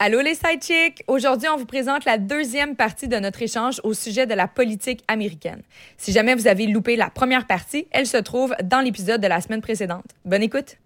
Allô les sidechicks! Aujourd'hui, on vous présente la deuxième partie de notre échange au sujet de la politique américaine. Si jamais vous avez loupé la première partie, elle se trouve dans l'épisode de la semaine précédente. Bonne écoute!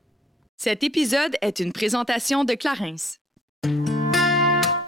Cet épisode est une présentation de Clarence.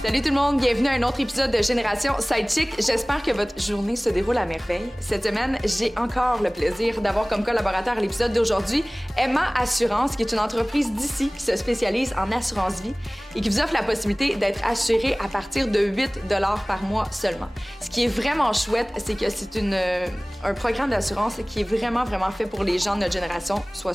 Salut tout le monde, bienvenue à un autre épisode de Génération Sidechick. J'espère que votre journée se déroule à merveille. Cette semaine, j'ai encore le plaisir d'avoir comme collaborateur à l'épisode d'aujourd'hui Emma Assurance, qui est une entreprise d'ici qui se spécialise en assurance vie et qui vous offre la possibilité d'être assuré à partir de 8 par mois seulement. Ce qui est vraiment chouette, c'est que c'est une, euh, un programme d'assurance qui est vraiment, vraiment fait pour les gens de notre génération, soit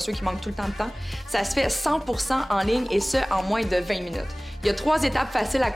ceux qui manquent tout le temps de temps. Ça se fait 100 en ligne et ce, en moins de 20 minutes. Il y a trois étapes faciles à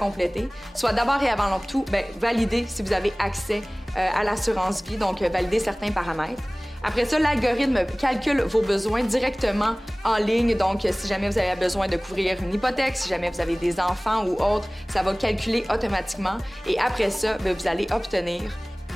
Soit d'abord et avant tout, ben, valider si vous avez accès euh, à l'assurance vie, donc euh, valider certains paramètres. Après ça, l'algorithme calcule vos besoins directement en ligne. Donc, si jamais vous avez besoin de couvrir une hypothèque, si jamais vous avez des enfants ou autres, ça va calculer automatiquement. Et après ça, ben, vous allez obtenir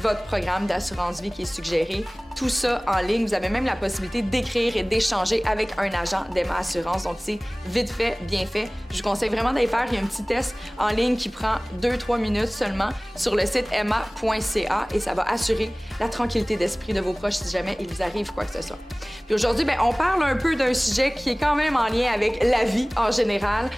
votre programme d'assurance vie qui est suggéré ça en ligne. Vous avez même la possibilité d'écrire et d'échanger avec un agent d'Emma Assurance. Donc, c'est vite fait, bien fait. Je vous conseille vraiment d'aller faire. Il y a un petit test en ligne qui prend 2-3 minutes seulement sur le site emma.ca et ça va assurer la tranquillité d'esprit de vos proches si jamais il vous arrive quoi que ce soit. Puis aujourd'hui, ben, on parle un peu d'un sujet qui est quand même en lien avec la vie en général.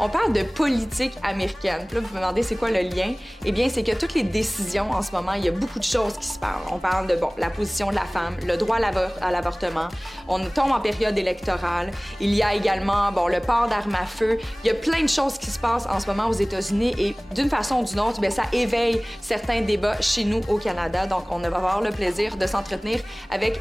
On parle de politique américaine. Puis là, vous me demandez c'est quoi le lien? Eh bien, c'est que toutes les décisions en ce moment, il y a beaucoup de choses qui se parlent. On parle de, bon, la position de la femme le droit à l'avortement. On tombe en période électorale. Il y a également bon, le port d'armes à feu. Il y a plein de choses qui se passent en ce moment aux États-Unis et d'une façon ou d'une autre, bien, ça éveille certains débats chez nous au Canada. Donc, on va avoir le plaisir de s'entretenir avec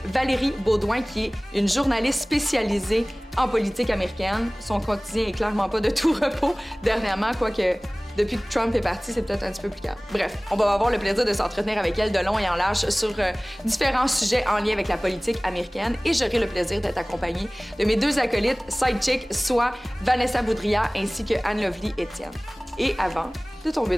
Valérie Baudouin, qui est une journaliste spécialisée en politique américaine. Son quotidien est clairement pas de tout repos dernièrement, quoique depuis que Trump est parti, c'est peut-être un petit peu plus calme. Bref, on va avoir le plaisir de s'entretenir avec elle de long et en large sur euh, différents sujets en lien avec la politique américaine et j'aurai le plaisir d'être accompagnée de mes deux acolytes sidechick, soit Vanessa Boudria ainsi que Anne-Lovely Etienne. Et avant de tomber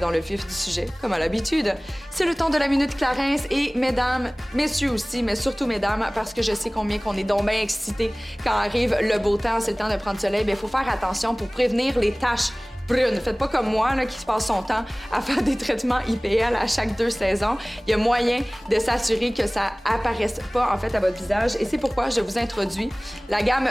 dans le vif du sujet, comme à l'habitude, c'est le temps de la minute Clarence et mesdames, messieurs aussi, mais surtout mesdames, parce que je sais combien qu'on est donc bien excités quand arrive le beau temps, c'est le temps de prendre soleil, il faut faire attention pour prévenir les tâches brune. Faites pas comme moi qui se passe son temps à faire des traitements IPL à chaque deux saisons. Il y a moyen de s'assurer que ça apparaisse pas en fait à votre visage et c'est pourquoi je vous introduis la gamme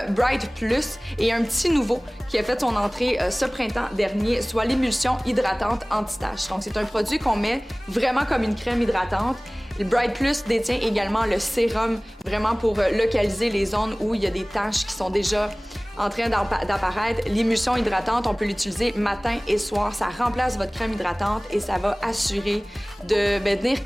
Bright Plus et un petit nouveau qui a fait son entrée euh, ce printemps dernier, soit l'émulsion hydratante anti-tache. Donc c'est un produit qu'on met vraiment comme une crème hydratante. Le Bright Plus détient également le sérum vraiment pour euh, localiser les zones où il y a des taches qui sont déjà en train d'apparaître. L'émulsion hydratante, on peut l'utiliser matin et soir. Ça remplace votre crème hydratante et ça va assurer de ben, venir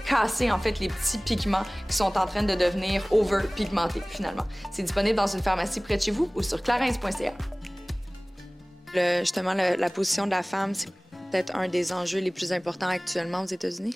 casser en fait les petits pigments qui sont en train de devenir over-pigmentés finalement. C'est disponible dans une pharmacie près de chez vous ou sur clarins.ca. justement, la position de la femme, c'est peut-être un des enjeux les plus importants actuellement aux États-Unis?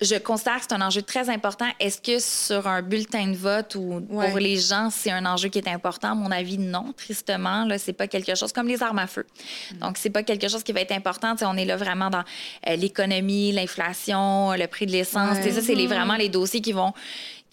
Je considère que c'est un enjeu très important. Est-ce que sur un bulletin de vote ou pour les gens, c'est un enjeu qui est important? À mon avis, non. Tristement, là, c'est pas quelque chose comme les armes à feu. Mm. Donc, c'est pas quelque chose qui va être important. on est là vraiment dans euh, l'économie, l'inflation, le prix de l'essence. Ça, c'est mm-hmm. vraiment les dossiers qui vont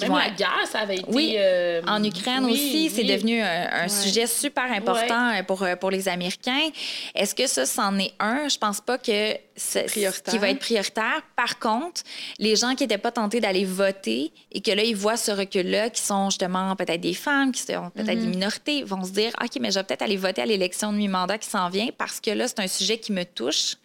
même la guerre, ça avait été. Oui, euh, en Ukraine aussi, c'est devenu un, sujet super important euh, pour, euh, pour les Américains. Est-ce que ça, c'en est un? Je pense pas que qui va être prioritaire. Par contre, les gens qui n'étaient pas tentés d'aller voter et que là, ils voient ce recul-là, qui sont justement peut-être des femmes, qui sont peut-être des mm-hmm. minorités, vont se dire OK, mais je vais peut-être aller voter à l'élection de mi-mandat qui s'en vient parce que là, c'est un sujet qui me touche.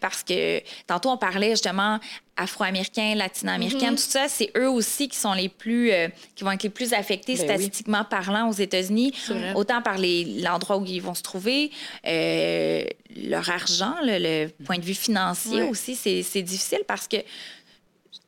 parce que tantôt, on parlait justement afro-américains, latino-américains, mm-hmm. tout ça, c'est eux aussi qui sont les plus, euh, qui vont être les plus affectés ben statistiquement parlant aux États-Unis, autant par l'endroit où ils vont se trouver, euh, leur argent, le, point de vue financier aussi, c'est difficile parce que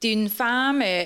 tu es une femme, euh,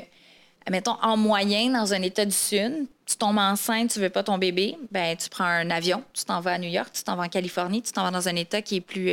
mettons, en moyenne dans un État du Sud, tu tombes enceinte, tu veux pas ton bébé, ben tu prends un avion, tu t'en vas à New York, tu t'en vas en Californie, tu t'en vas dans un État qui est plus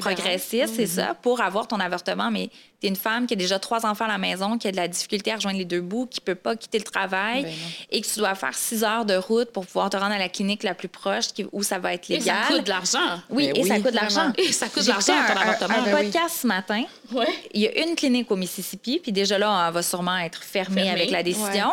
progressiste, c'est mm-hmm. ça, pour avoir ton avortement, mais tu es une femme qui a déjà trois enfants à la maison, qui a de la difficulté à rejoindre les deux bouts, qui peut pas quitter le travail ben et que tu dois faire six heures de route pour pouvoir te rendre à la clinique la plus proche où ça va être légal. Et ça coûte de l'argent. Oui, ben et ça coûte de l'argent. Et ça coûte de l'argent un, un, un, podcast ce matin. Ouais. Il y a une clinique au Mississippi, puis déjà là, elle va sûrement être fermée, avec la décision.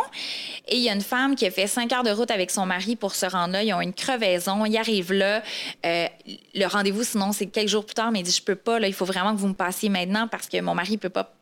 Et il y a une femme qui a fait cinq heures de route avec son mari pour se rendre là. Ils ont une crevaison. Ils arrivent là. Euh, le rendez-vous, sinon, c'est quelques jours plus tard, mais il dit Je peux pas, là, il faut vraiment que vous me passiez maintenant parce que mon mari ne peut pas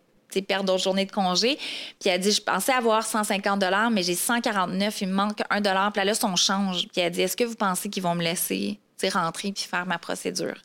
perdre d'autres journées de congé. Puis elle dit, je pensais avoir 150 mais j'ai 149, il me manque un dollar. Puis là, son change. Puis elle dit, est-ce que vous pensez qu'ils vont me laisser rentrer puis faire ma procédure?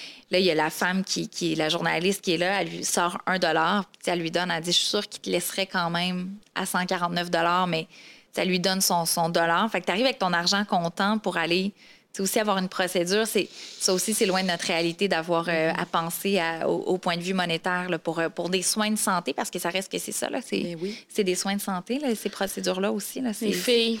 Là, il y a la femme qui, est la journaliste qui est là, elle lui sort un dollar, puis elle lui donne, elle dit, je suis sûre qu'il te laisserait quand même à 149 mais ça lui donne son, son dollar. Fait que tu arrives avec ton argent comptant pour aller c'est aussi avoir une procédure. C'est, ça aussi, c'est loin de notre réalité d'avoir euh, à penser au, point de vue monétaire pour, euh, pour des soins de santé, parce que ça reste que c'est ça. Là, c'est, c'est des soins de santé, là, ces procédures-là aussi. Là, Les filles,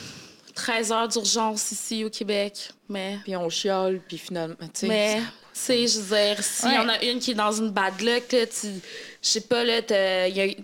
13 heures d'urgence ici au Québec. Mais... Puis on chiale, puis finalement... Mais, tu sais, je veux dire, s'il y en a une qui est dans une bad luck, tu je sais pas, là, tu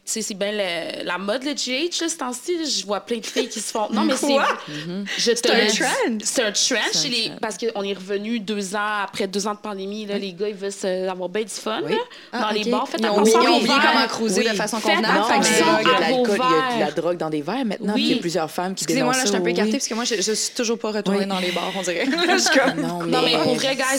sais, c'est bien la mode, le GH, là, ce temps-ci. Je vois plein de filles qui se font. Non, mais c'est. Mm-hmm. C'est un trend. C'est un trend chez les. Parce qu'on est revenu deux ans après deux ans de pandémie. Là, Les gars, ils veulent avoir bien du fun là, ah, dans les bars. Faites ils ont oublié, ils ont oublié comment cruiser de façon convenable. Il y a de la drogue dans des verres maintenant. Il y a plusieurs femmes qui Excusez-moi, là, je suis un peu écartée parce que moi, je, je suis toujours pas retournée dans les bars, on dirait. non, mais, pour vrai, guys,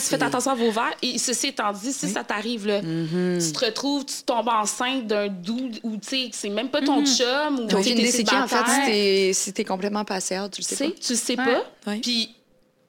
faites attention à vos verres. Et ceci étant dit, si ça t'arrive, là, mm-hmm. tu te retrouves, tu tombes enceinte d'un doux ou tu sais, c'est même pas ton mm-hmm. chum ou tu es c'est en fait si t'es complètement passé tu le sais pas. Tu le sais pas. Puis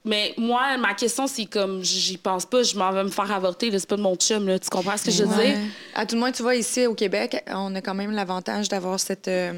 mais moi, ma question, c'est comme, j'y pense pas, je m'en vais me faire avorter, c'est pas de mon chum, là. Tu comprends ce que je veux dire? À tout le moins, tu vois, ici, au Québec, on a quand même l'avantage d'avoir cette, euh,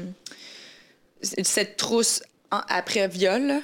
cette trousse après viol,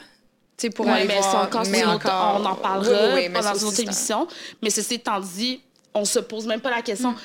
sais, pour aller mais voir, encore, mais encore... on en parlera dans une autre émission. Mais ceci étant dit, on se pose même pas la question. Mm.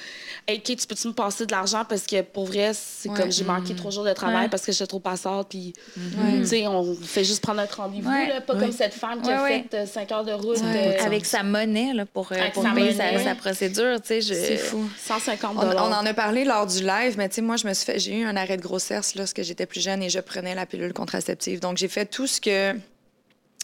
Hey, Kate, tu peux-tu me passer de l'argent? Parce que pour vrai, c'est comme j'ai manqué trois jours de travail parce que j'étais trop passante. Puis, tu sais, on fait juste prendre notre rendez-vous, pas comme cette femme qui a fait euh, cinq heures de route. Euh, Avec sa monnaie là, pour, euh, pour payer sa, procédure. Je... C'est fou. 150 on, on, en a parlé lors du live, mais tu sais, moi, je me suis fait, j'ai eu un arrêt de grossesse lorsque j'étais plus jeune et je prenais la pilule contraceptive. Donc, j'ai fait tout ce que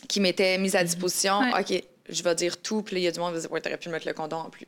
qui m'était mis à disposition. OK, je vais dire tout. Puis il y a du monde qui va dire, ouais, t'aurais pu mettre le condom en plus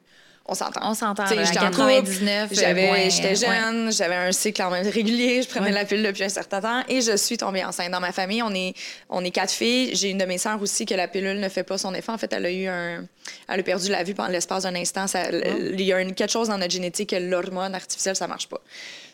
on s'entend. On s'entend. J'étais en 99. J'avais, j'étais jeune, j'avais un cycle en même régulier, je prenais la pilule depuis un certain temps et je suis tombée enceinte. Dans ma famille, on est, on est quatre filles. J'ai une de mes sœurs aussi que la pilule ne fait pas son effet. En fait, elle a eu un, elle a perdu la vue pendant l'espace d'un instant. Ça, oh. Il y a une, quelque chose dans notre génétique que l'hormone artificielle, ça marche pas.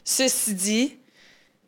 Ceci dit,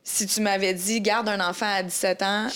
si tu m'avais dit, garde un enfant à 17 ans,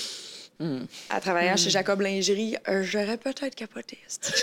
à travailler chez Jacob Lingerie, euh, j'aurais peut-être capoté. C'est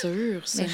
sûr, c'est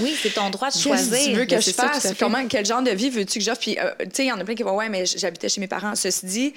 Oui, c'est ton droit de choisir. Qu'est-ce que tu veux que je fasse? Comment, quel genre de vie veux-tu que j'offre? Puis, euh, tu sais, il y en a plein qui vont, ouais, mais j'habitais chez mes parents. Ceci dit,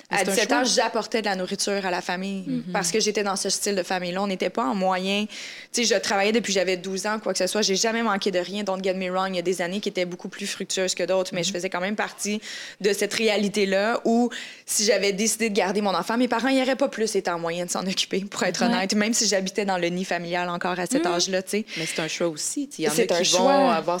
à 17 ans, j'apportais de la nourriture à la famille mm-hmm. parce que j'étais dans ce style de famille-là. On n'était pas en moyen. Tu sais, je travaillais depuis j'avais 12 ans, quoi que ce soit. J'ai jamais manqué de rien. Don't get me wrong. Il y a des années qui étaient beaucoup plus fructueuses que d'autres, mais je mm-hmm. faisais quand même partie de cette réalité-là où si j'avais décidé de garder mon enfant, mes parents n'y auraient pas plus été en moyen de s'en occuper, pour être honnête, même si j'habitais dans le nid familial encore à cet mm-hmm. âge-là, tu sais. Mais c'est un choix aussi. Il y en a qui vont avoir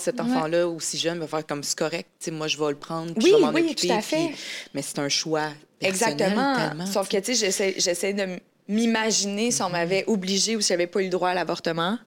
cet enfant-là aussi jeune, va faire comme c'est correct. sais, moi, je vais le prendre, puis je vais m'en oui, occuper. Tout à fait. Mais c'est un choix Exactement. Sauf que, tu sais, j'essaie de m'imaginer si on mhm. m'avait obligé ou si j'avais pas eu le droit à l'avortement.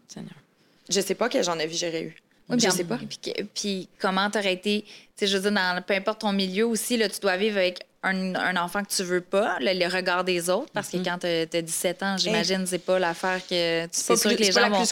Je sais pas quel genre de vie j'aurais eu. Oui, je sais pas. Puis, puis comment t'aurais été, tu sais, je veux dire, dans peu importe ton milieu aussi, là, tu dois vivre avec un, un enfant que tu veux pas, le, regard des autres, parce que mhm. quand tu as 17 ans, j'imagine, c'est pas l'affaire que tu sais sûr que les gens.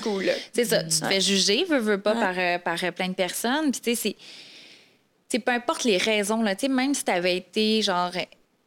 C'est ça, tu te fais juger, veux, veux pas, par, euh, par euh, plein de personnes. Puis, tu sais, c'est. peu importe les raisons, là, même si tu avais été genre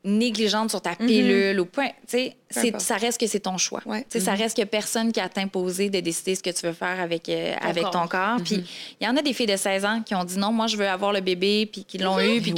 négligente sur ta mhm. pilule ou point. Tu sais, ça reste que c'est ton choix. Ça mhm. reste que personne qui a t'imposé de décider ce que tu veux faire avec, euh, avec ton corps. Puis mhm. il y en a des filles de 16 ans qui ont dit non, moi, je veux avoir le bébé, puis qui l'ont eu, puis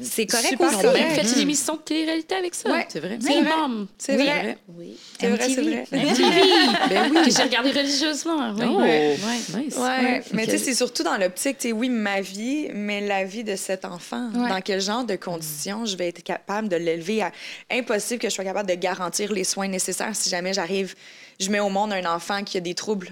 c'est correct aussi. Faites une émission de télé-réalité avec ça. C'est vrai. C'est vrai. C'est vrai. Oui. C'est vrai, c'est vrai. ben oui. J'ai regardé religieusement. Oui. Oh. Ouais. Nice. Ouais. Mais tu sais, c'est surtout dans l'optique, tu sais, oui, ma vie, mais la vie de cet enfant. Dans quel genre de conditions je vais être capable de l'élever à... Impossible que je sois capable de garantir les soins nécessaires si jamais j'arrive, je mets au monde un enfant qui a des troubles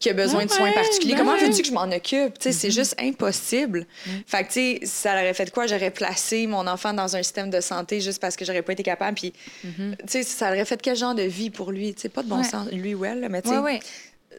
qui a besoin de soins particuliers. Comment ben veux-tu que je m'en occupe? C'est mm-hmm. juste impossible. Fait que, tu sais, ça aurait fait quoi? J'aurais placé mon enfant dans un système de santé juste parce que j'aurais pas été capable. Puis, tu sais, ça aurait fait quel genre de vie pour lui? Tu sais, pas de bon sens, lui ou elle, mais tu sais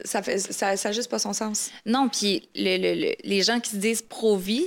ça fait ça, ça juste pas son sens. Non, puis le, les gens qui se disent pro-vie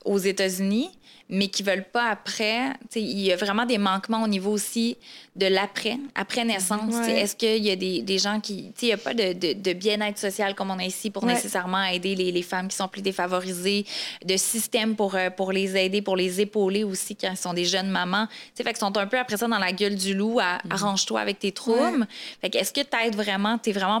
aux États-Unis, mais qui veulent pas après. Il y a vraiment des manquements au niveau aussi de l'après, après naissance. Est-ce qu'il y a des, des gens qui... Il n'y a pas de, de, de bien-être social comme on a ici pour nécessairement aider les, les, femmes qui sont plus défavorisées, de système pour, euh, pour les aider, pour les épauler aussi quand elles sont des jeunes mamans. T'sais, fait qu'ils sont un peu après ça dans la gueule du loup, à, mm-hmm. arrange-toi avec tes troubles. Fait est-ce que tu aides vraiment, tu es vraiment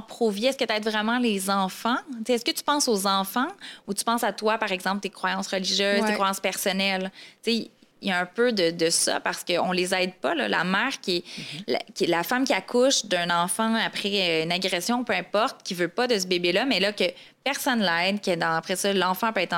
pro-vie? Est-ce que tu aides vraiment les enfants? Est-ce que tu penses aux enfants ou tu penses à toi, par exemple, tes croyances religieuses, tes croyances personnelles? Il y a un peu de, ça parce qu'on les aide pas. La mère qui est, la, qui la, femme qui accouche d'un enfant après une agression, peu importe, qui veut pas de ce bébé-là, mais là que personne l'aide, que dans, après ça, l'enfant peut être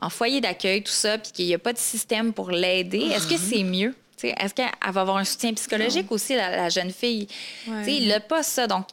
en, foyer d'accueil, tout ça, puis qu'il n'y a pas de système pour l'aider. Est-ce que c'est mieux? Est-ce qu'elle va avoir un soutien psychologique aussi, la, jeune fille? Il n'a pas ça. Donc,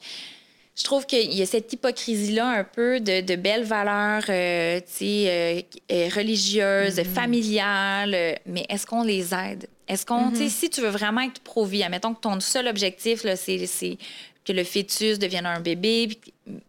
je trouve qu'il y a cette hypocrisie-là un peu de, de belles valeurs euh, euh, euh, religieuses, mm-hmm. familiales, mais est-ce qu'on les aide? Est-ce qu'on, mm-hmm. si tu veux vraiment être pro-vie, admettons que ton seul objectif, c'est que le fœtus devienne un bébé,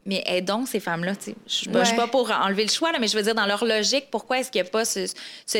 mais aidons ces femmes-là. Je ne suis pas pour enlever le choix, là, mais je veux dire, dans leur logique, pourquoi est-ce qu'il n'y a pas ce,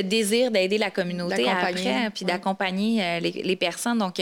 désir d'aider la communauté après, puis d'accompagner les, les, personnes? Donc,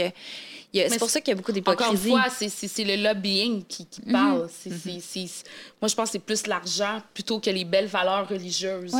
c'est pour ça qu'il y a beaucoup d'hypocrisie. Encore une fois, c'est le lobbying qui, qui mhm. parle. Mm moi, je pense que c'est plus l'argent plutôt que les belles valeurs religieuses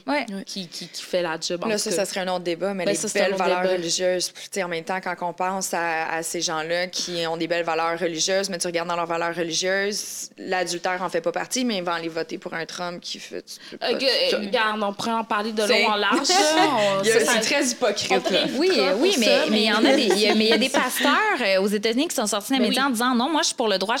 Qui, qui, qui, fait la job. Là, ça, ça serait un autre débat, mais ben, les belles valeurs religieuses, en même temps, quand on pense à, ces gens-là qui ont des belles valeurs religieuses, mais tu regardes dans leurs valeurs religieuses, l'adultère en fait pas partie, mais ils vont aller voter pour un Trump qui fait. regarde, on pourrait en parler de long en large. c'est très hypocrite. Oui, oui, mais il y en a des, mais il y a des pasteurs euh, aux États-Unis qui sont sortis ben médias en disant non, moi, je suis pour le droit de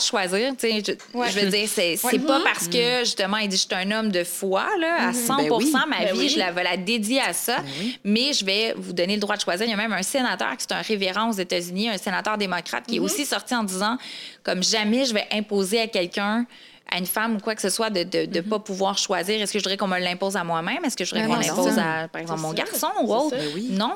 choisir. Je, je, veux dire, c'est pas mm-hmm. parce que, justement, il dit je suis un homme de foi, là, à 100 mm-hmm. ben ma ben vie, je la, vais la dédier à ça. Mais je vais vous donner le droit de choisir. Il y a même un sénateur qui est un révérend aux États-Unis, un sénateur démocrate, qui est mm-hmm. aussi sorti en disant comme jamais je vais imposer à quelqu'un à une femme ou quoi que ce soit de ne de, pas pouvoir choisir. Est-ce que je voudrais qu'on me l'impose à moi-même? Est-ce que je voudrais qu'on l'impose à, par exemple, mon garçon ou autre? Non.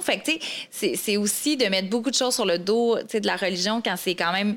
Fait que, tu sais, c'est aussi de mettre beaucoup de choses sur le dos de la religion quand c'est quand même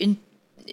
une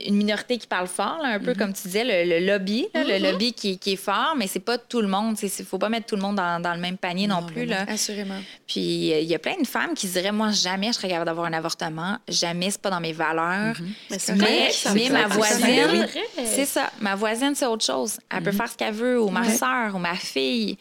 une minorité qui parle fort, un peu mhm. comme tu disais, le, lobby, le mhm. lobby qui, qui, est fort, mais c'est pas tout le monde. Il faut pas mettre tout le monde dans, dans le même panier non, plus. Là. Assurément. Puis il y a plein de femmes qui diraient Moi, jamais je serais capable d'avoir un avortement. Jamais, c'est pas dans mes valeurs. Mhm. Mais, mais, ma voisine, c'est ça. Ma voisine, c'est autre chose. Elle peut faire ce qu'elle veut, ou ma soeur, ou ma fille.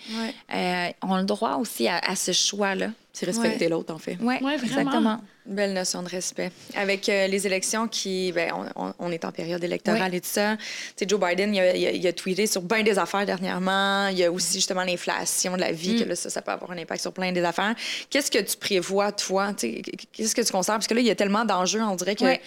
Euh, on a le droit aussi à, ce choix-là. C'est respecter l'autre, en fait. Oui, exactement. Belle notion de respect. Avec euh, les élections qui, ben, on, est en période électorale et tout ça. Tu sais, Joe Biden, il a, tweeté sur bien des affaires dernièrement. Il y a aussi justement l'inflation de la vie, mm. que là, ça, ça peut avoir un impact sur plein des affaires. Qu'est-ce que tu prévois, toi? Qu'est-ce que tu considères? Parce que là, il y a tellement d'enjeux, on dirait que.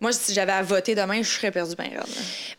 Moi, si j'avais à voter demain, je serais perdu bien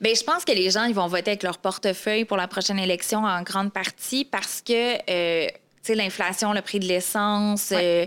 Bien, je pense que les gens, ils vont voter avec leur portefeuille pour la prochaine élection en grande partie parce que euh, l'inflation, le prix de l'essence, euh,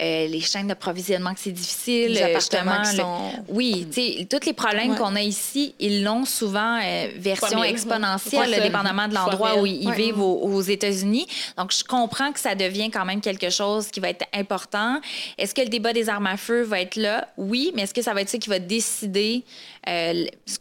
euh, les chaînes d'approvisionnement que c'est difficile. Les appartements sont... Oui, mm. tous les problèmes qu'on a ici, ils l'ont souvent euh, version exponentielle, dépendamment de l'endroit où ils, vivent aux, États-Unis. Donc, je comprends que ça devient quand même quelque chose qui va être important. Est-ce que le débat des armes à feu va être là? Oui, mais est-ce que ça va être ça qui va décider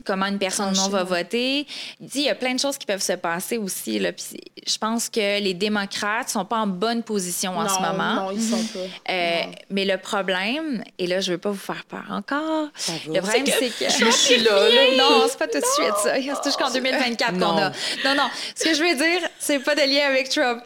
comment une personne non va voter? Il y a plein de choses qui peuvent se passer aussi. Là. je pense que les démocrates sont pas en bonne position en ce moment. Non, ils sont pas. Euh, mais le problème, et là, je veux pas vous faire peur encore. Le problème, c'est que. Je suis là, Non, c'est pas tout de suite ça. C'est jusqu'en 2024 qu'on a. Non, non. Ce que je veux dire, c'est pas de lien avec Trump.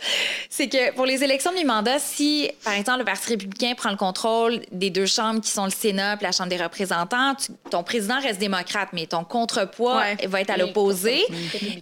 C'est que pour les élections de mi-mandat, si, par exemple, le Parti républicain prend le contrôle des deux chambres qui sont le Sénat et la Chambre des représentants, ton président reste démocrate, mais ton contrepoids va être à l'opposé.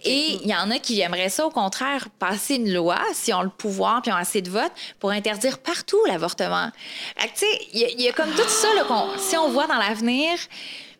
Et il y en a qui aimeraient ça, au contraire, passer une loi, si on le pouvoir, puis ont assez de votes pour interdire partout l'avortement. Tu sais, il y, a comme tout ça, là, si on voit dans l'avenir,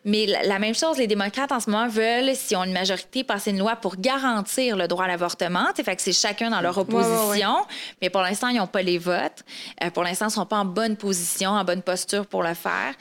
mais la, même chose, les démocrates en ce moment veulent, si on a une majorité, passer une loi pour garantir le droit à l'avortement. Fait que c'est chacun dans leur opposition. Mais pour l'instant, ils n'ont pas les votes. Euh, pour l'instant, ils ne sont pas en bonne position, en bonne posture pour le faire.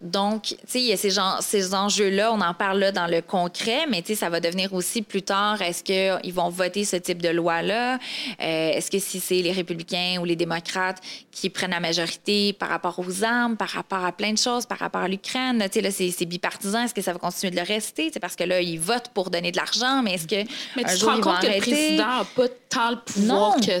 Donc, tu sais, y a ces, ces enjeux-là, on en parle là dans le concret, mais tu sais, ça va devenir aussi plus tard, est-ce qu'ils vont voter ce type de loi-là? Euh, est-ce que si c'est les républicains ou les démocrates qui prennent la majorité par rapport aux armes, par rapport à plein de choses, par rapport à l'Ukraine, tu sais, là, c'est bipartisan, est-ce que ça va continuer de le rester? C'est parce que là, ils votent pour donner de l'argent, mais est-ce que. Mais tu te rends compte que le président n'a pas tant le pouvoir que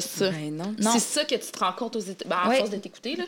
ça. Ben non. C'est ça que tu te rends compte aux États ben, à force de t'écouter, là.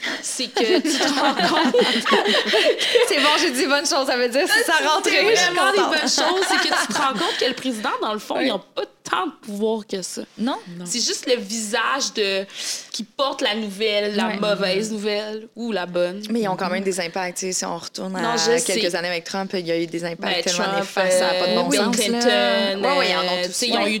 C'est que tu te rends compte. c'est bon, j'ai dit bonne chose. Ça veut dire si ça rentre. C'est vraiment des bonnes choses. C'est que tu te rends compte que le président, dans le fond, il n'a pas tant de pouvoir que ça. Non? C'est juste le visage de qui porte la nouvelle, la mauvaise nouvelle ou la bonne. Mais ils ont quand même des impacts. Si on retourne à quelques années avec Trump, il y a eu des impacts ben, tellement néfastes, ça n'a pas de bon Bill sens. Clinton, euh, ouais, ils, en ont tous, ils ont eu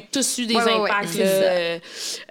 tous eu des impacts. Euh,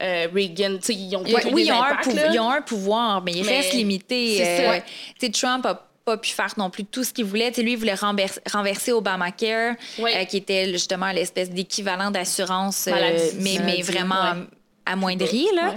euh, Reagan, ils ont tous oui, des impacts. ils ont un pouvoir, mais il reste limité. Euh, Trump a pas pu faire non plus tout ce qu'il voulait. lui, il voulait renverser, Obamacare, euh, qui était justement l'espèce d'équivalent d'assurance, euh, mais, mais vraiment amoindri. Là.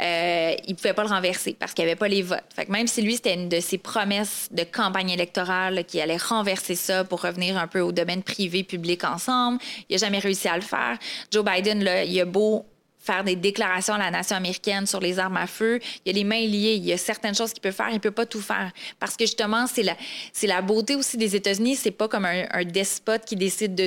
Euh, il pouvait pas le renverser parce qu'il n'y avait pas les votes. Fait que même si lui, c'était une de ses promesses de campagne électorale qui allait renverser ça pour revenir un peu au domaine privé-public ensemble, il n'a jamais réussi à le faire. Joe Biden, là, il a beau faire des déclarations à la nation américaine sur les armes à feu. Il y a les mains liées. Il y a certaines choses qu'il peut faire. Il ne peut pas tout faire. Parce que justement, c'est la, c'est la beauté aussi des États-Unis. C'est pas comme un, despote qui décide de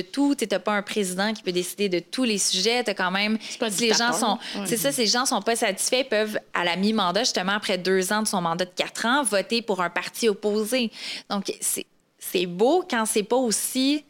tout. Tu n'as pas un président qui peut décider de tous les sujets. Tu quand même. Si les gens sont. C'est ça, si les gens sont pas satisfaits, ils peuvent, à la mi-mandat, justement, après deux ans de son mandat de quatre ans, voter pour un parti opposé. Donc, c'est, c'est beau quand c'est pas aussi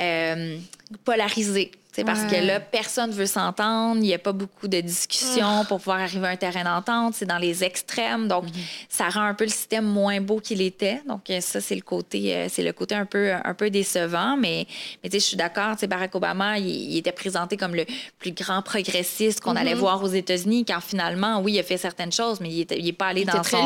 euh, polarisé. C'est parce que là, personne ne veut s'entendre. Il n'y a pas beaucoup de discussions pour pouvoir arriver à un terrain d'entente. C'est dans les extrêmes. Donc, mhm. ça rend un peu le système moins beau qu'il était. Donc, euh, ça, c'est le côté, euh, c'est le côté un peu, un peu décevant. Mais, mais tu sais, je suis d'accord. Barack Obama, il, était présenté comme le plus grand progressiste qu'on allait mhm. voir aux États-Unis. Quand finalement, oui, il a fait certaines choses, mais il n'est pas allé il dans était très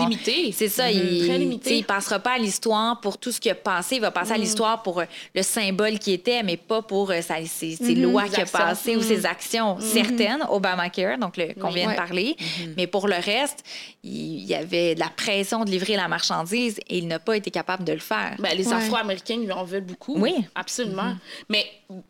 limité. C'est ça. Il, mhm. très limité. Il passera pas à l'histoire pour tout ce qui a passé. Il va passer à l'histoire pour euh, le symbole qui était, mais pas pour ses, lois qui a passé ou ses mm. actions, mm-hmm. certaines, Obamacare, donc qu'on vient de parler. Mm-hmm. Mais pour le reste, il y avait de la pression de livrer la marchandise et il n'a pas été capable de le faire. Ben, les Afro-Américains lui en veulent beaucoup. Oui. Absolument. Mm-hmm. Mais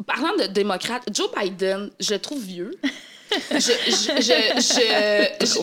parlant de démocrate, Joe Biden, je le trouve vieux. je, je, je, je,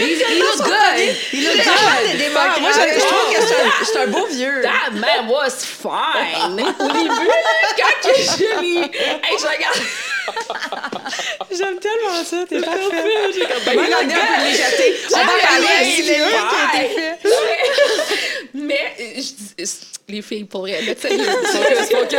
Il look good. Il look good. Moi, je trouve que suis un beau vieux. That man was fine. Au début, quand je l'ai... Hey, je regarde... J'aime tellement ça, t'es parfait. J'ai comme, ben, un peu légèreté. On va parler des qui a été fait. Mais, les filles, pour vrai, focus, focus.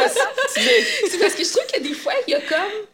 C'est parce que je trouve que des fois, il y a comme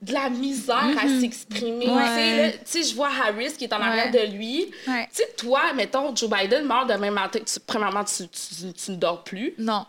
de la misère à mm-hmm. s'exprimer. Tu sais, je vois Harris qui est en arrière de lui. Tu sais, toi, mettons, Joe Biden meurt demain matin. Tu, premièrement, tu, tu, tu, ne dors plus. Non.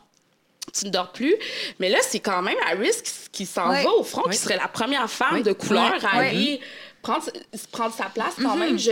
Tu ne dors plus. Mais là, c'est quand même Harris qui, s'en va au front, qui serait la première femme de couleur à aller prendre, prendre sa place quand mm-hmm. même. Je,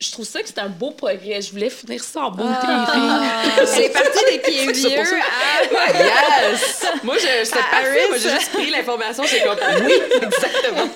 je trouve ça que c'est un beau progrès. Je voulais finir ça en beauté, ah, C'est parti des pieds vieux à... yes! Moi, je, je Harris. Moi, j'ai juste pris l'information. C'est comme, oui, exactement.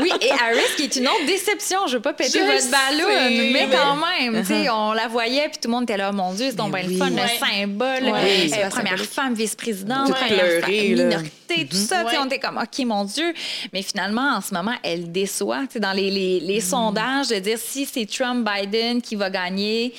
oui, et Harris, qui est une autre déception. Je veux pas péter votre ballon, mais, quand même, tu sais, uh-huh. on la voyait, puis tout le monde était là, mon Dieu, c'est donc bien le fun, le symbole. Euh, première femme vice-présidente, première femme tout ça. On était comme, OK, mon Dieu. Mais finalement, en ce moment, elle déçoit. Dans les, les, les mm. sondages, de dire si c'est Trump-Biden qui va gagner.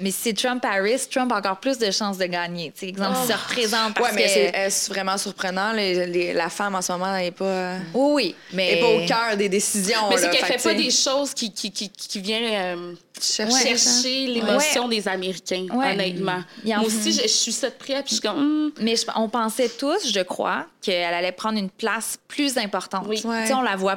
Mais si c'est Trump-Harris, Trump a encore plus de chances de gagner. T'sais, exemple, oh. se représente parce ouais, mais que... c'est vraiment surprenant. la femme, en ce moment, n'est pas... Oui, oui, mais... Elle n'est pas au cœur des décisions. Mais c'est qu'elle fait pas des choses qui, qui, qui, qui viennent... Euh, chercher, l'émotion des Américains, honnêtement. Moi aussi, je, suis ça de près, puis je suis comme... Hmm. Mais on pensait tous, je crois, qu'elle allait prendre une place plus importante. Oui. On la voit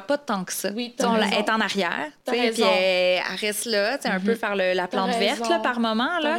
pas tant que ça. Oui, on la, est en arrière, puis elle, reste là, un peu faire la plante verte là, par moment. Là.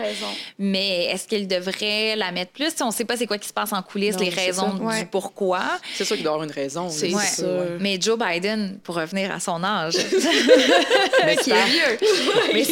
Mais est-ce qu'elle devrait la mettre plus? on sait pas c'est quoi qui se passe en coulisses, les raisons du pourquoi. C'est sûr qu'il doit y avoir une raison. C'est ça. Mais Joe Biden, pour revenir à son âge, qui est vieux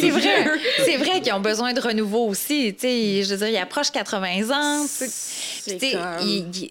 c'est vrai. c'est vrai qu'ils ont besoin de renouveau aussi. je veux dire, il approche 80 ans.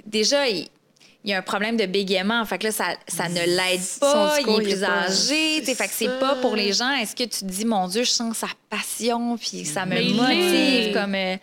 déjà, il, il y a un problème de bégaiement. Fait que là, ça, ça ne l'aide pas. il est plus âgé. Fait que c'est pas pour les gens. Est-ce que tu te dis, mon Dieu, je sens sa passion, puis ça me motive. Comme, euh,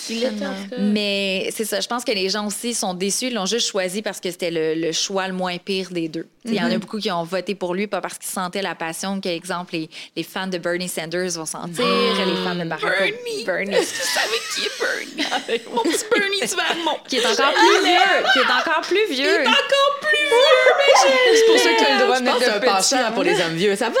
mais c'est ça. Je pense que les gens aussi sont déçus. Ils l'ont juste choisi parce que c'était le, choix le moins pire des deux. Il y en a mhm. beaucoup qui ont voté pour lui, pas parce qu'ils sentaient la passion que, exemple, les, les, fans de Bernie Sanders vont sentir, les fans de Barack Bernie. Bernie. Est-ce que tu savais qui est Bernie? Mon petit Bernie mon Qui est encore plus vieux. Qui est encore plus vieux encore plus vieux, mais C'est pour ça que tu as le droit de mettre un penchant pour les hommes vieux. Ça va?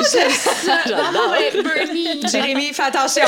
J'adore. Bernie. Jérémy, fais attention.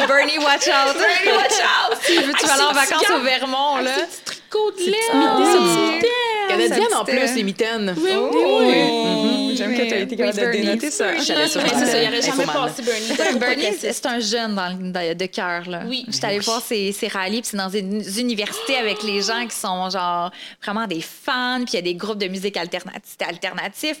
Bernie, watch out. Bernie, watch out. Si tu veux aller en vacances au Vermont, là? tricot de lait. Canadienne en plus, les mitaines. Oui, oui, oui. J'aime que tu aies été capable de dénoter ça. J'allais sur C'est ça, il aurait jamais passé Bernie. Bernie, c'est un jeune dans, de cœur. Oui. J'étais allée voir ses, ses rallyes, puis c'est dans une université avec les gens qui sont genre vraiment des fans, puis il y a des groupes de musique alternative, alternatif,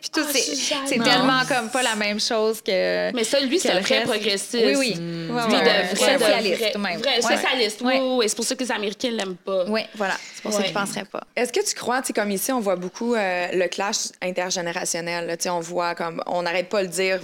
puis tout. Ah, c'est tellement comme pas la même chose que. Mais ça, lui, c'est un vrai progressiste. Oui, oui. Lui, de vrai socialiste, même. Vrai socialiste, oui. C'est pour ça que les Américains l'aiment pas. Oui, voilà. C'est pour ça qu'ils penseraient pas. Est-ce que tu crois, tu comme ici, on voit beaucoup euh, le clash intergénérationnel. on voit comme. On n'arrête pas de le dire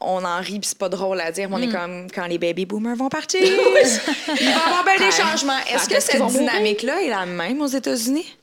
on en rit, puis c'est pas drôle à dire, mais on est mm. comme quand les baby boomers vont partir. il va y avoir bien des changements. Est-ce que cette dynamique-là est la même aux États-Unis?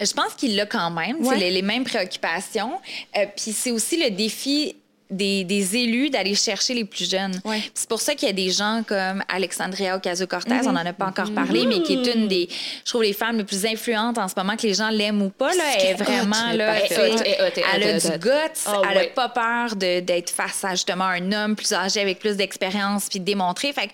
Je pense qu'il l'a quand même, les, les, mêmes préoccupations. Euh, puis c'est aussi le défi des, élus d'aller chercher les plus jeunes. C'est pour ça qu'il y a des gens comme Alexandria Ocasio-Cortez, on n'en a pas encore parlé, mais qui est une des, je trouve, les femmes les plus influentes en ce moment, que les gens l'aiment ou pas. Là, elle est vraiment, là, elle, a du guts, ah elle n'a pas peur d'être face à justement un homme plus âgé avec plus d'expérience puis de démontrer. Fait que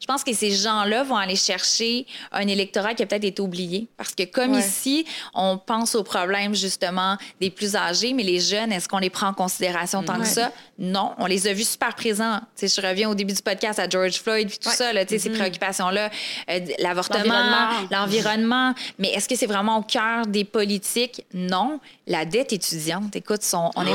je pense que ces gens-là vont aller chercher un électorat qui a peut-être été oublié. Parce que comme ici, on pense aux problèmes justement des plus âgés, mais les jeunes, est-ce qu'on les prend en considération tant que ça? Non, on les a vus super présents. je reviens au début du podcast à George Floyd, puis tout ça, là, ces mm-hmm. préoccupations-là, euh, l'avortement, l'environnement. Mais est-ce que c'est vraiment au cœur des politiques? Non. La dette étudiante, écoute, on est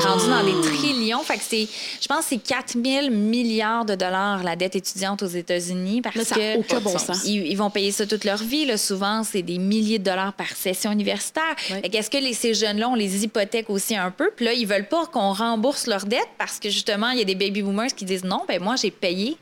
rendu dans des trillions. Fait que c'est, je pense que c'est 4 000 milliards de dollars, la dette étudiante aux États-Unis, parce que aucun bon sens. Ils, vont payer ça toute leur vie. Là. Souvent, c'est des milliers de dollars par session universitaire. Est-ce que les, ces jeunes-là, on les hypothèque aussi un peu? Puis là, ils veulent pas qu'on rembourse leur dette parce que justement, il y a des baby boomers qui disent non, ben moi, j'ai payé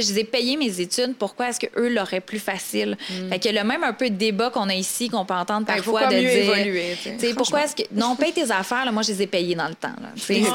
je les ai payé mes études, pourquoi est-ce qu'eux l'auraient plus facile? Mm. Fait que le même un peu de débat qu'on a ici, qu'on peut entendre ben, parfois de mieux dire. Évoluer, pourquoi est-ce que. Non, paye tes affaires, là, moi, je les ai payées dans le temps. C'est comme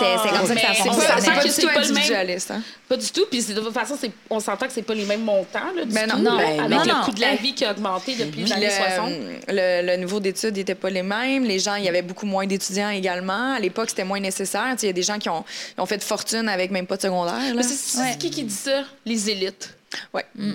ça que ça fonctionne. C'est pas, du tout individualiste. Hein? Pas du tout. Puis de toute façon, on s'entend que c'est pas les mêmes montants. Là, du ben non, avec le coût de la vie qui a augmenté depuis les années 60. Le, niveau d'études n'était pas les mêmes. Les gens, il y avait beaucoup moins d'étudiants également. À l'époque, c'était moins nécessaire. Il y a des gens qui ont, ont, fait de fortune avec même pas de secondaire. C'est qui qui dit ça? Les élites. Ouais. Mm.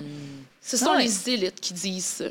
Ce sont ah les élites qui disent ça.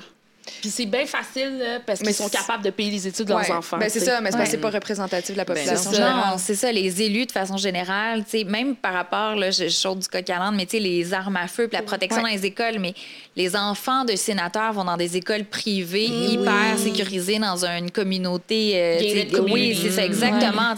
Puis c'est bien facile parce qu'ils sont capables de payer les études de leurs enfants. Ben, c'est ça, mais c'est pas représentatif de la ben, population Non, c'est ça, les élus de façon générale, même par rapport, là, je chaude du coq à mais les armes à feu, puis la protection dans les écoles, mais les enfants de sénateurs vont dans des écoles privées hyper sécurisées dans une communauté. Euh, oui, c'est ça, exactement.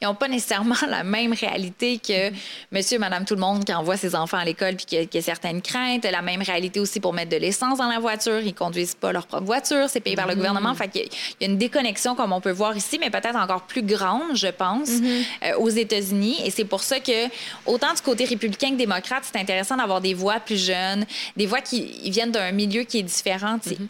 ils n'ont pas nécessairement la même réalité que monsieur, madame, tout le monde qui envoie ses enfants à l'école puis qui a, certaines craintes. La même réalité aussi pour mettre de l'essence dans la voiture. Ils conduisent pas leur propre voiture, c'est payé par le mm-hmm. gouvernement. Fait il y a une déconnexion comme on peut voir ici, mais peut-être encore plus grande, je pense, mm-hmm. euh, aux États-Unis. Et c'est pour ça que, autant du côté républicain que démocrate, c'est intéressant d'avoir des voix plus jeunes, des voix qui viennent d'un milieu qui est différent. Mm-hmm.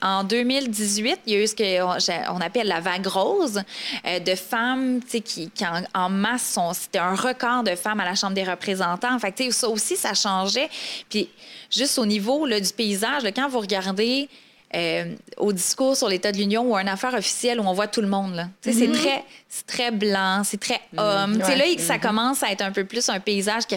En 2018, il y a eu ce qu'on appelle la vague rose euh, de femmes qui, qui en, masse, c'était un record de femmes à la Chambre des représentants. En fait, ça aussi, ça changeait. Puis juste au niveau là, du paysage, quand vous regardez euh, au discours sur l'état de l'Union ou une affaire officielle où on voit tout le monde. Là. C'est mm-hmm. très, très blanc, c'est très mm-hmm. homme. Là, ça mm-hmm. commence à être un peu plus un paysage qui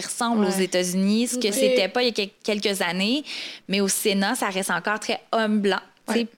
ressemble aux États-Unis, ce que c'était pas il y a quelques années. Mais au Sénat, ça reste encore très homme blanc.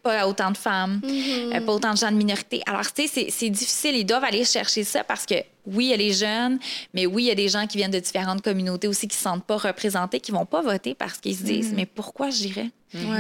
Pas autant de femmes, euh, pas autant de gens de minorité. Alors, tu sais, c'est difficile. Ils doivent aller chercher ça parce que, oui, il y a les jeunes, mais oui, il y a des gens qui viennent de différentes communautés aussi qui ne se sentent pas représentés, qui vont pas voter parce qu'ils se disent, mais pourquoi j'irais?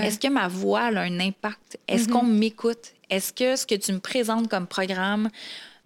Est-ce que ma voix a un impact? Est-ce mm-hmm. qu'on m'écoute? Est-ce que ce que tu me présentes comme programme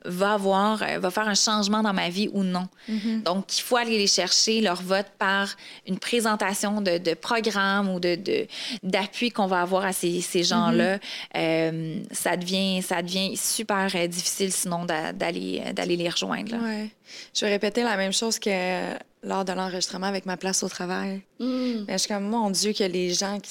va avoir, euh, va faire un changement dans ma vie ou non. Mm-hmm. Donc, il faut aller les chercher, leur vote, par une présentation de, de programme ou de, d'appui qu'on va avoir à ces, ces gens-là. Mm-hmm. Euh, ça, devient, ça devient super euh, difficile sinon d'aller, d'aller les rejoindre. Ouais. Je vais répéter la même chose que lors de l'enregistrement avec ma place au travail. Mm. Mais je suis comme, mon Dieu, que les gens qui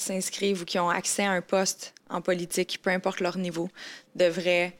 s'inscrivent ou qui ont accès à un poste en politique, peu importe leur niveau, devraient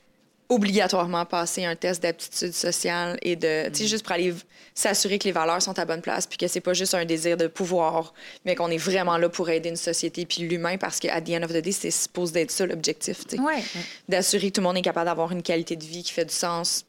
obligatoirement passer un test d'aptitude sociale et de, tu sais, mm. juste pour aller s'assurer que les valeurs sont à bonne place, puis que c'est pas juste un désir de pouvoir, mais qu'on est vraiment là pour aider une société puis l'humain, parce qu'à the end of the day, c'est supposé d'être ça l'objectif, tu sais. Ouais. D'assurer que tout le monde est capable d'avoir une qualité de vie qui fait du sens.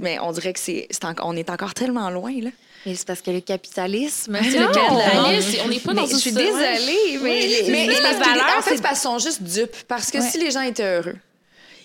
Mais on dirait que c'est, on est encore tellement loin, là. Mais c'est parce que le capitalisme, c'est le capitalisme. On n'est pas dans Je suis désolée, mais, mais, les valeurs, en fait, parce sont juste dupes. Parce que si les gens étaient heureux,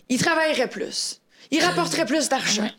ils travailleraient plus, ils rapporteraient plus d'argent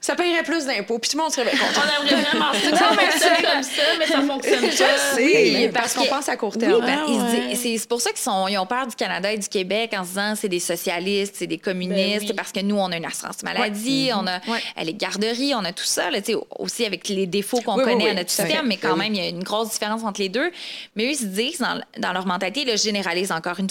ça paierait plus d'impôts, puis tout le monde serait content. On aimerait vraiment ça, ça fonctionne comme ça, mais ça fonctionne pas. Je parce, qu'on pense à court terme. Ben, c'est pour ça qu'ils ils ont peur du Canada et du Québec en se disant c'est des socialistes, c'est des communistes, ben parce que nous, on a une assurance maladie, on a mm-hmm. les garderies, on a tout ça, là, aussi avec les défauts qu'on connaît à notre système, mais quand même, il y a une grosse différence entre les deux. Mais eux, ils se disent, dans, dans leur mentalité, ils le généralisent encore une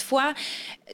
fois,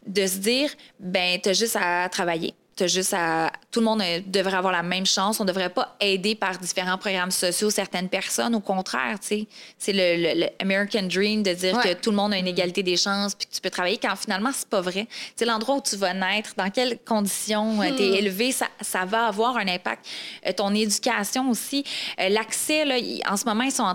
de se dire, ben, tu as juste à travailler juste à. Tout le monde devrait avoir la même chance. On ne devrait pas aider par différents programmes sociaux certaines personnes. Au contraire, tu sais. C'est le, American Dream de dire que tout le monde a une égalité des chances puis que tu peux travailler quand finalement, c'est pas vrai. Tu l'endroit où tu vas naître, dans quelles conditions euh, tu es hmm. élevé, ça, ça, va avoir un impact. Euh, ton éducation aussi. Euh, l'accès, là, en ce moment, ils sont en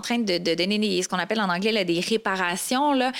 train de, donner ce qu'on appelle en anglais des réparations. Là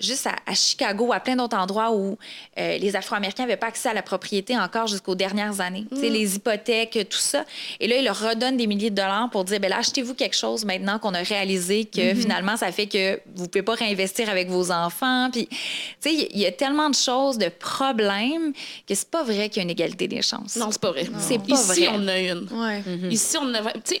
juste à, Chicago, à plein d'autres endroits où euh, les Afro-Américains n'avaient pas accès à la propriété encore jusqu'aux dernières années. Mm. Les hypothèques, tout ça. Et là, ils leur redonnent des milliers de dollars pour dire, ben là, achetez-vous quelque chose maintenant qu'on a réalisé que mm-hmm. finalement, ça fait que vous ne pouvez pas réinvestir avec vos enfants. Puis, tu sais, il y a tellement de choses, de problèmes, que c'est pas vrai qu'il y a une égalité des chances. Non, c'est pas vrai. C'est pas Ici, vrai. on a une. Mm-hmm. Ici, on a... Tu sais,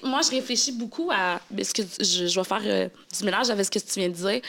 moi, je réfléchis beaucoup à... ce que je, je vais faire euh, du mélange avec ce que tu viens de dire.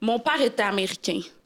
Mon père était américain,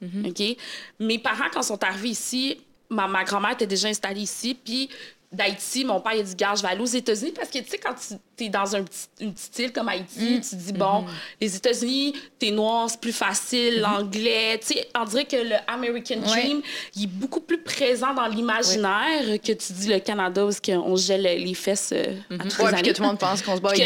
mhm. OK? Mes parents, quand sont arrivés ici, ma, ma grand-mère était déjà installée ici, puis d'Haïti, mon père, il a dit, gars, je vais aller aux États-Unis parce que, tu sais, quand tu es dans un petit, une petite île comme Haïti, mm. tu dis, bon, mm-hmm. les États-Unis, t'es noir, c'est plus facile, mm-hmm. l'anglais. Tu sais, on dirait que le American Dream, il est beaucoup plus présent dans l'imaginaire que tu dis le Canada où on gèle les fesses euh, à mm-hmm. tous les que tout le monde pense qu'on se bat avec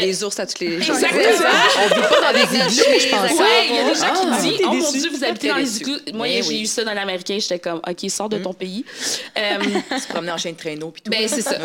des ours à tous les jours. Exactement. on vit pas dans des igloos, je pense. Oui, il y a des gens qui ah, disent, oh mon Dieu, vous habitez dans les igloos. Moi, j'ai eu ça dans l'américain, j'étais comme, OK, sors de ton pays. Euh, tu te promenais en chaîne de traîneau, puis tout. Ben, c'est ça.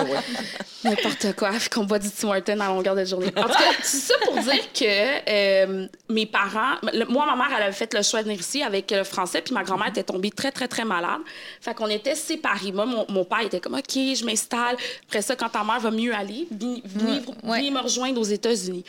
N'importe quoi, qu'on boit du Tim Hortons à longueur de journée. En tout cas, c'est ça pour dire que euh, mes parents... moi, ma mère, elle avait fait le choix de venir ici avec le français, puis ma grand-mère était tombée très, très, très malade. Fait qu'on était séparés. Moi, mon, père était comme, OK, je m'installe. Après ça, quand ta mère va mieux aller, viens, me rejoindre aux États-Unis.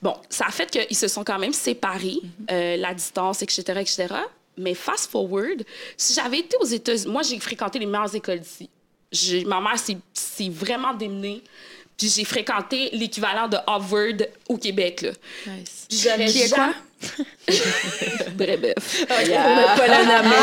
Bon, ça a fait qu'ils se sont quand même séparés, mm-hmm. euh, la distance, etc., etc., mais fast forward, si j'avais été aux États-Unis, moi, j'ai fréquenté les meilleures écoles d'ici ma mère s'est vraiment démenée. Puis j'ai fréquenté l'équivalent de Harvard au Québec. Là. Nice. J'aurais Qui est quoi? Bref. Oh, yeah. On n'a pas la nommer.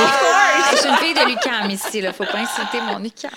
Je suis une fille de l'UQAM ici. Il ne faut pas insulter mon UQAM.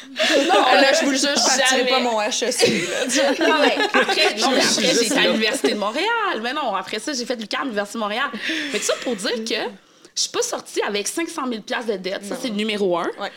Non, là, je vous le jure, je ne partirai pas mon HEC. non, mais après, non, mais après j'ai été à l'Université de Montréal. Mais non, après ça, j'ai fait l'UQAM, l'Université de Montréal. Mais tout ça pour dire que je suis pas sortie avec 500 000 de dette. Ça, c'est le numéro un. Ouais.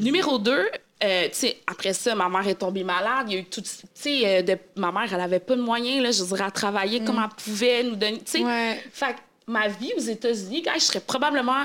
Numéro deux, euh, après ça, ma mère est tombée malade. Il y a eu tout. Euh, de, ma mère, elle avait pas de moyens, là, je dirais, à travailler comme mm. elle pouvait, nous donner. Ouais. Fait ma vie aux États-Unis, je serais probablement.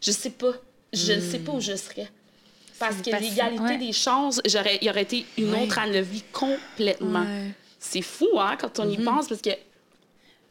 Je sais pas. Je ne sais pas où je serais. Parce que l'égalité des chances, j'aurais, il aurait été une autre année de vie complètement. C'est fou, hein, quand on y mm-hmm. pense, parce que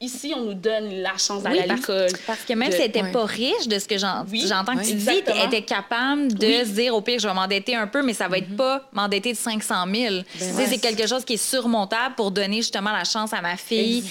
Ici, on nous donne la chance d'aller à l'école. Parce que même si elle n'était pas riche, de ce que j'entends que tu dis, elle était capable de se dire, au pire, je vais m'endetter un peu, mais ça va être mm-hmm. pas m'endetter de 500 000. Ben c'est quelque chose qui est surmontable pour donner justement la chance à ma fille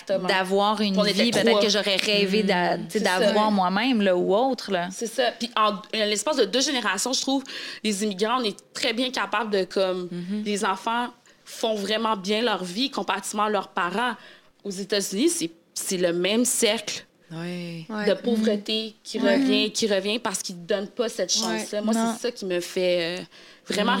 d'avoir une vie peut-être que j'aurais rêvé mm-hmm. d'avoir moi-même ou autre. C'est ça. Puis en, l'espace de deux générations, je trouve, les immigrants, on est très bien capables de, comme, mm-hmm. les enfants font vraiment bien leur vie comparativement à leurs parents. Aux États-Unis, c'est c'est le même cercle de pauvreté qui revient, qui revient parce qu'ils ne donnent pas cette chance-là. Moi, c'est ça qui me fait euh, vraiment mm.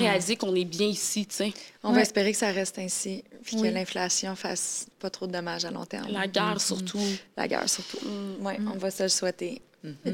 réaliser qu'on est bien ici, tu sais. On va espérer que ça reste ainsi, puis que l'inflation fasse pas trop de dommages à long terme. La guerre, mm. surtout. La guerre, surtout. Mm. Oui, on va se le souhaiter.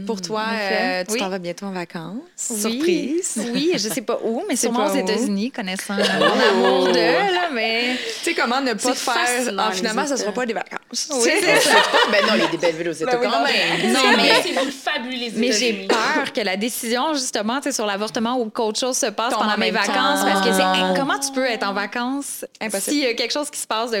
Pour toi, euh, tu t'en vas bientôt en vacances? Surprise. Oui, je sais pas où, mais sûrement aux États-Unis, connaissant mon amour de, là, mais... Tu sais comment ne pas faire... Ah, finalement, ça sera pas des vacances. Oui, c'est ça. ben non, les des belles villes aux ben quand même. Non, mais... C'est fabuleux, Mais j'ai peur que la décision, justement, tu sais, sur l'avortement ou qu'autre chose se passe pendant mes vacances, parce que c'est... comment tu peux être en vacances s'il y a quelque chose qui se passe de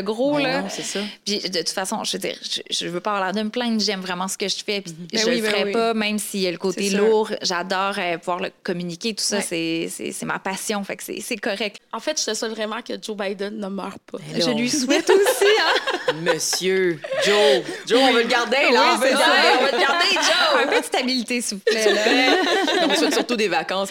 gros, ben là? Non, c'est ça. Puis, de toute façon, je veux dire, je, veux pas avoir l'air de me plaindre, j'aime vraiment ce que je fais, puis mhm. je ferai pas, même s'il y a le côté lourd. J'adore euh, pouvoir le communiquer, tout ça, c'est ma passion, fait que c'est correct. En fait, je te souhaite vraiment que Joe Biden ne meure pas. je lui souhaite aussi, hein? Monsieur Joe. Joe, on veut le garder, là. on, veut on veut le garder, Joe. Un peu de stabilité, s'il vous plaît. on souhaite surtout des vacances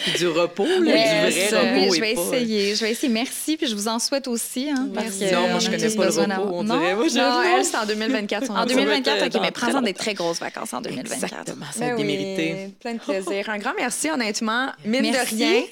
puis du repos, là, du vrai repos. Je vais essayer, je vais essayer. Merci, puis je vous en souhaite aussi. Hein, parce que non, moi, je connais pas le repos, on dirait. Moi, non, elle, c'est en 2024. En 2024, OK, mais prends-en des très grosses vacances en 2024. Exactement, ça va démérité. Plein de plaisir. Un grand merci, honnêtement. Mine de rien.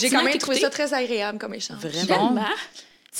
J'ai quand même trouvé ça très agréable comme échange. Vraiment?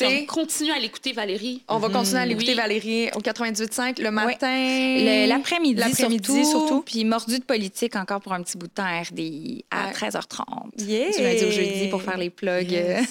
On continue à l'écouter, Valérie. On va continuer à l'écouter, Valérie, au 98.5 le matin. L'après-midi, surtout, surtout. Puis mordu de politique encore pour un petit bout de temps RDI à 13h30. Yeah. Du lundi au jeudi pour faire les plugs euh,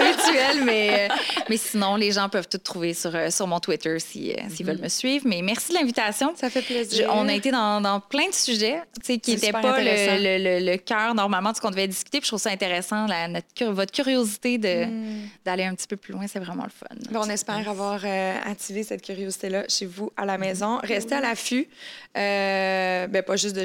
habituels. Mais, euh, mais sinon, les gens peuvent tout trouver sur, euh, sur mon Twitter s'ils mm-hmm. veulent me suivre. Mais merci de l'invitation. Ça fait plaisir. on a été dans, dans, plein de sujets qui n'étaient pas le, le, le, cœur normalement de ce qu'on devait discuter. Puis je trouve ça intéressant, la, notre, votre curiosité mm. d'aller un petit peu plus loin, c'est vraiment le fun. on espère avoir euh, activé cette curiosité-là chez vous à la maison. Restez à l'affût, euh, ben, pas juste de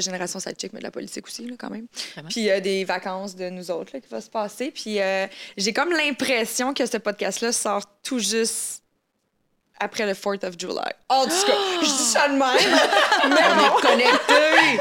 Génération Sidechick, mais de la politique aussi, là, quand même. Puis euh, des vacances de nous autres là, qui va se passer. Puis j'ai comme l'impression que ce podcast-là sort tout juste après le 4th of July. En tout cas, je dis ça de même. mais on est connectés.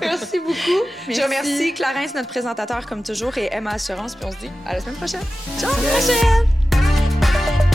Merci beaucoup. Je remercie Clarence, notre présentateur, comme toujours, et Emma Assurance. Puis on se dit à la semaine prochaine. Ciao. À la prochaine.